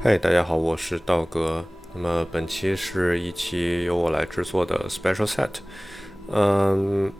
嗨，大家好，我是道哥。那么本期是一期由我来制作的 special set。嗯，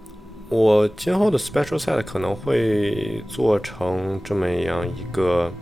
我今后的 special set 可能会做成这么样一个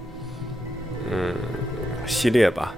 嗯系列吧。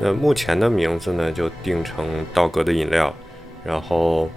那目前的名字呢，就定成道哥的饮料。然后，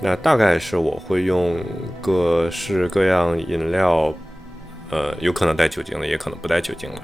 那大概是我会用各式各样饮料，呃，有可能带酒精的，也可能不带酒精的。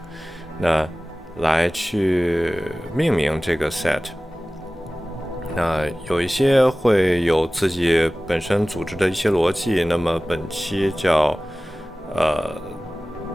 那来去命名这个 set，那有一些会有自己本身组织的一些逻辑。那么本期叫呃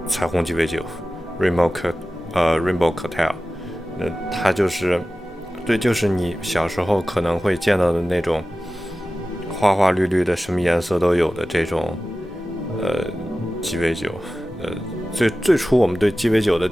彩虹鸡尾酒，Rainbow c 呃 Rainbow Cocktail，那它就是对，就是你小时候可能会见到的那种花花绿绿的，什么颜色都有的这种呃鸡尾酒。呃，最最初我们对鸡尾酒的。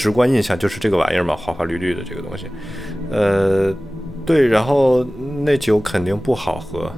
直观印象就是这个玩意儿嘛，花花绿绿的这个东西，呃，对，然后那酒肯定不好喝，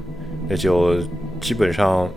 那酒基本上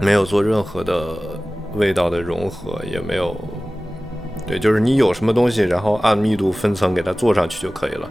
没有做任何的味道的融合，也没有，对，就是你有什么东西，然后按密度分层给它做上去就可以了，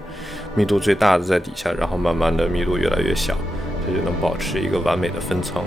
密度最大的在底下，然后慢慢的密度越来越小，它就能保持一个完美的分层。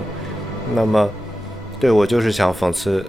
那么，对我就是想讽刺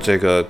这个。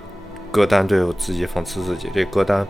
歌单对我自己讽刺自己，这歌单，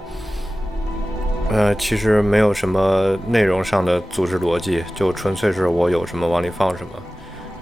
呃，其实没有什么内容上的组织逻辑，就纯粹是我有什么往里放什么。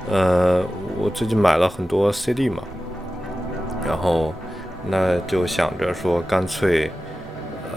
呃，我最近买了很多 CD 嘛，然后那就想着说，干脆，呃，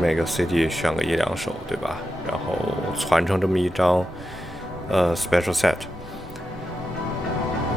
每个 CD 选个一两首，对吧？然后传成这么一张，呃，special set。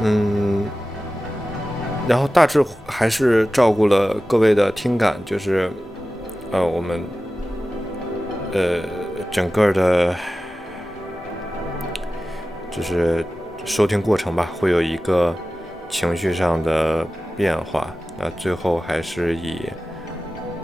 嗯。然后大致还是照顾了各位的听感，就是，呃，我们，呃，整个的，就是收听过程吧，会有一个情绪上的变化。那最后还是以，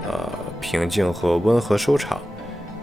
呃，平静和温和收场。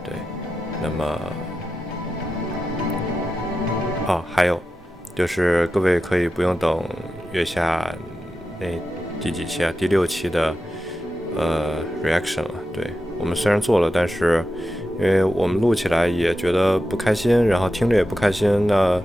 对，那么，啊，还有，就是各位可以不用等月下。那第几期啊？第六期的呃 reaction 了。对我们虽然做了，但是因为我们录起来也觉得不开心，然后听着也不开心，那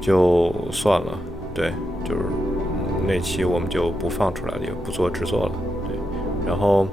就算了。对，就是那期我们就不放出来了，也不做制作了。对，然后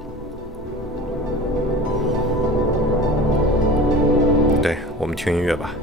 对我们听音乐吧。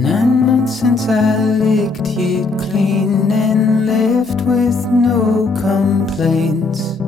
Nine months since er I licked you clean and left with no complaints.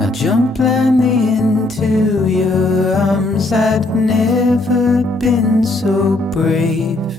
I jumped blindly into your arms. I'd never been so brave.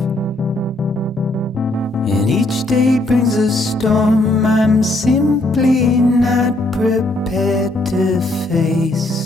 And each day brings a storm I'm simply not prepared to face.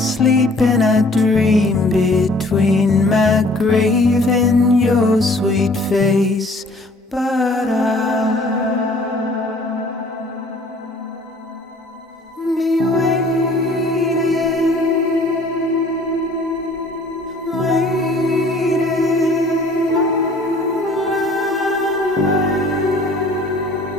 Sleep and I dream between my grave and your sweet face.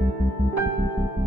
Thank you.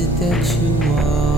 it that you are?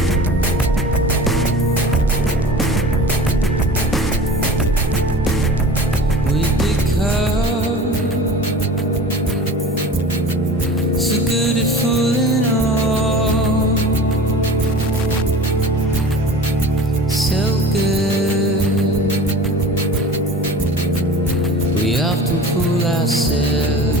have to fool ourselves.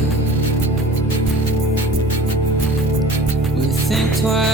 We think twice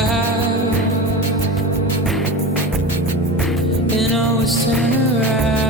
and always turn around.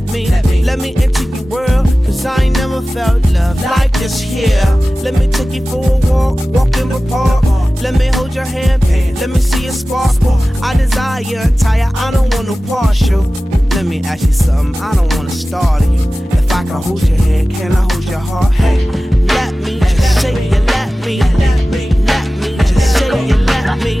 Ask you something, I don't wanna startle you. If I can hold your hand, can I hold your heart? Hey, let me just say you let me, let me, let me just say you let me.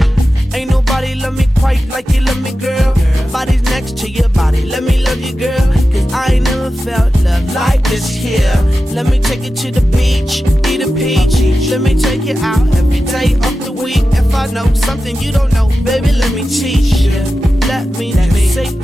Ain't nobody love me quite like you love me, girl. Body's next to your body, let me love you, girl. Cause I ain't never felt love like this here. Let me take you to the beach, eat a peach. Let me take you out every day of the week. If I know something you don't know, baby, let me teach you. Let me, let me say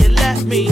me.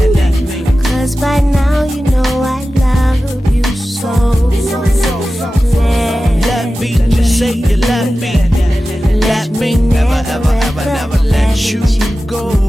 Cause by now you know I love you so. Let, Let me just say you let me. Let me never, ever, ever, never let you go.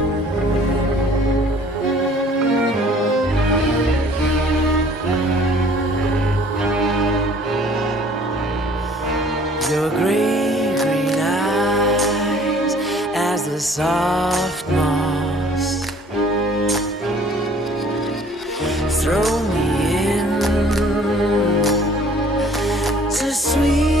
so sweet.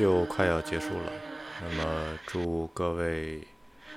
就快要结束了，那么祝各位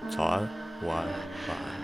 早安、午安、晚安，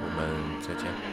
我们再见。